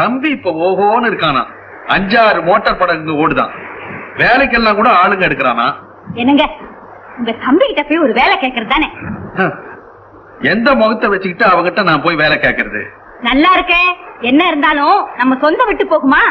தம்பி இப்ப ஓஹோன்னு இருக்கானா? அஞ்சாறு மோட்டார் படகு ஓடுதான். வேலைக்கெல்லாம் கூட ஆளுங்க எடுக்கிறானா? என்னங்க? உங்க தம்பி கிட்ட போய் ஒரு வேலை கேக்குறது தானே. எந்த முகத்தை வச்சுக்கிட்டு அவகிட்ட நான் போய் வேலை கேட்கறது நல்லா இருக்கே. என்ன இருந்தாலும் நம்ம சொந்த விட்டு போகுமா?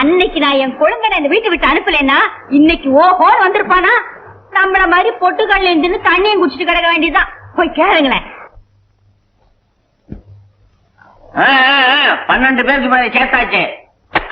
அன்னைக்கு நான் என் குழந்தை இந்த வீட்டை விட்டு அனுப்பலைன்னா இன்னைக்கு ஓஹோன்னு வந்திருப்பானா? நம்மள மாதிரி பொட்டுக்கல்ல இருந்து தண்ணியும் குடிச்சிட்டு கிடக்க வேண்டியதுதான். போய் கேளுங்களேன். பன்னெண்டு பேருக்கு சேர்த்தாச்சு.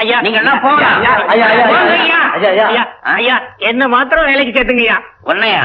ஐயா. நீங்க எல்லாம் போகலாம். ஐயா, என்ன மாத்திரம் வேலைக்கு சேர்த்துங்கய்யா? உன்னையா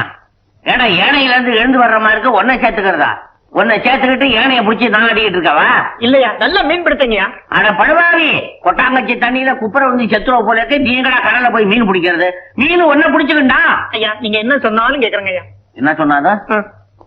ஏடா ஏனையில இருந்து எழுந்து வர்ற மாதிரி இருக்கு உன்னை சேர்த்துக்கிறதா? உன்னை சேர்த்துக்கிட்டு ஏனைய புடிச்சு நான் அடிக்கிட்டு இருக்கவா? இல்லையா நல்லா மீன் பிடித்தங்கய்யா அட படுவாவி கொட்டாங்கச்சி தண்ணியில குப்புற வந்து செத்துருவ போல இருக்கு நீங்கடா கடல்ல போய் மீன் பிடிக்கிறது? மீன் ஒன்ன பிடிச்சுக்கிண்டா? ஐயா நீங்க என்ன சொன்னாலும் கேக்குறேங்க ஐயா என்ன சொன்னாதான்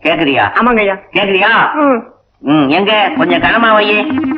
கேக்குறியா? ஆமாங்க ஐயா கேக்குறியா ம், எங்க? கொஞ்சம் கனமா வை.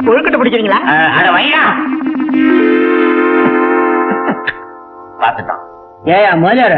கொழுக்கட்டை பிடிக்கிறீங்களா? ஆ, அட வையா பாத்துட்டான் ஏயா முதலியார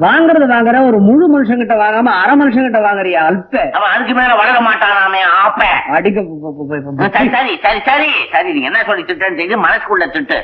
வாங்குறது வாங்குற ஒரு முழு மனுஷங்கிட்ட வாங்காம அரை மனுஷங்கிட்ட வாங்குறியா அல்ப? அவன் அதுக்கு மேல வளர மாட்டானாமே ஆப்ப. அடிக்க பு- பு- பு- பு- பு- சரி சரி சரி சரி. சரி நீங்க என்ன சொல்லி திட்டுன்னு தெரியுது மனசுக்குள்ள திட்டு.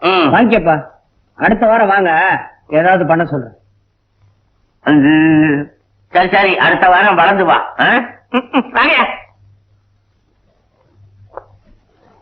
ம். வாங்கிக்கப்பா. அடுத்த வாரம் வாங்க. ஏதாவது பண்ண சொல்றேன் அது, சரி சரி. அடுத்த வாரம் வளர்ந்து வா.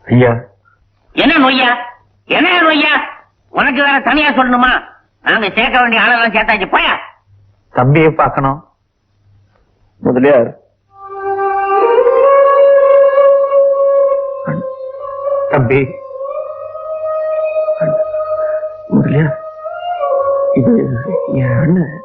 ஐயா. என்ன நொய்யா? என்ன நொய்யா? உனக்கு வேற தனியா சொல்லணுமா? நாங்க சேர்க்க வேண்டிய ஆளெல்லாம் சேர்த்தாச்சு. போயா. தம்பியை பார்க்கணும். முதலியார். தம்பி. முதலியார். இது என் அண்ணன்.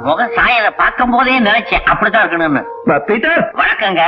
முக சாயலை பார்க்கும் போதே நினைச்சேன். அப்படித்தான் இருக்கணும்னு. பீட்டர். வணக்கங்க.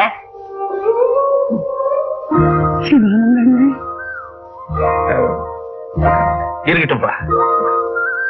இருக்கட்டும்பா.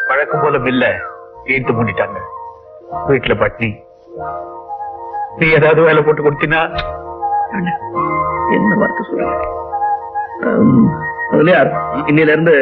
வழக்கம் போல மில்ல ஈட்டு மூடிட்டாங்க வீட்டுல பட்னி. நீ ஏதாவது வேலை போட்டு கொடுத்தினா என்ன வார்த்தை சொல்லுங்க இன்னில இருந்து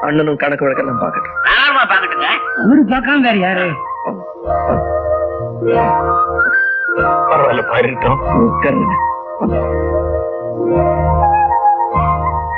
அண்ணனும் கணக்கு வழக்கெல்லாம் பாக்கட்டுங்க அவரு பார்க்காம வேற யாரு? பரவாயில்ல பாருட்டோம் உட்காருங்க.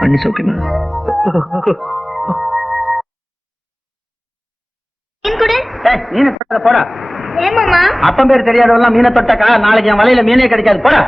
அண்ணி சௌக்கியமா? மீனை தொட்ட போடா. ஏமாமா அப்பன் பேர் தெரியாதவெல்லாம் மீனை தொட்டக்கா? நாளைக்கு என் வலையில மீனே கிடைக்காது. போடா.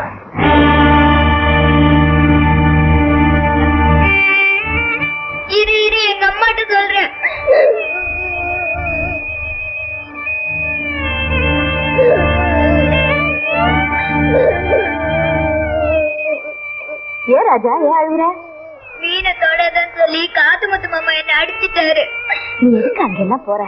ஏ ராஜா ஏன் அழுகுற மீனை தொடாதன்னு சொல்லி காத்து முத்து மாமா என்ன அடிச்சிட்டாரு. நீ எதுக்கு அங்கெல்லாம் போற?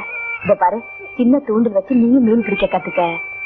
இத பாரு சின்ன தூண்டில் வச்சு நீயும் மீன் பிடிக்க கத்துக்க.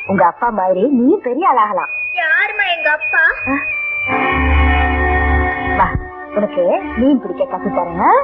உங்க அப்பா மாதிரி நீயும் பெரிய ஆளாகலாம். யாருமா எங்க அப்பா? வா உனக்கு மீன் பிடிக்க கத்து தரேன்